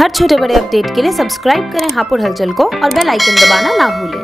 हर छोटे बड़े अपडेट के लिए सब्सक्राइब करें हापुड़ हलचल को और बेल आइकन दबाना ना भूलें।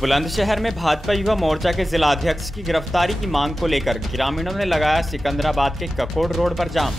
बुलंदशहर में भाजपा युवा मोर्चा के जिला अध्यक्ष की गिरफ्तारी की मांग को लेकर ग्रामीणों ने लगाया सिकंदराबाद के ककोड़ रोड पर जाम।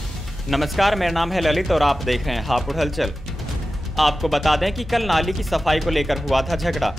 नमस्कार, मेरा नाम है ललित और आप देख रहे हैं हापुड़ हलचल। आपको बता दें कि कल नाली की सफ़ाई को लेकर हुआ था झगड़ा।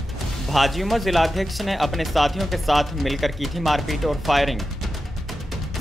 भाजयुमो जिलाध्यक्ष ने अपने साथियों के साथ मिलकर की थी मारपीट और फायरिंग।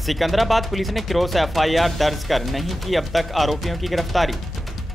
सिकंदराबाद पुलिस ने क्रॉस एफआईआर दर्ज कर नहीं की अब तक आरोपियों की गिरफ्तारी।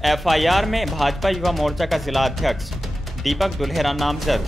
एफआईआर में भाजपा युवा मोर्चा का जिला अध्यक्ष दीपक दुल्हेरा नामजद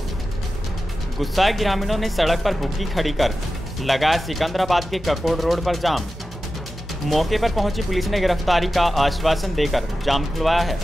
गुस्साए ग्रामीणों ने सड़क पर बुग्गी खड़ी कर लगाया सिकंदराबाद के ककोड़ रोड पर जाम। मौके पर पहुँची पुलिस ने गिरफ्तारी का आश्वासन देकर जाम खुलवाया है।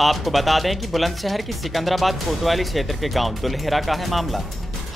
आपको बता दें कि बुलंदशहर की सिकंदराबाद कोतवाली क्षेत्र के गाँव दुल्हेरा का है मामला।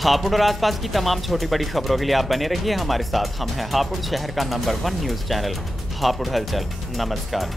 हापुड़ और आसपास की तमाम छोटी बड़ी खबरों के लिए आप बने रहिए। हमारे साथ हम हैं हापुड़, शहर का number one news channel, Hapur Halchal. नमस्कार।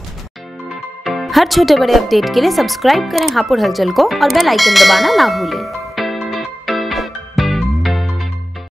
हर छोटे बड़े अपडेट के लिए सब्सक्राइब करें हापुड़ हलचल को और बेल आइकन दबाना ना भूलें।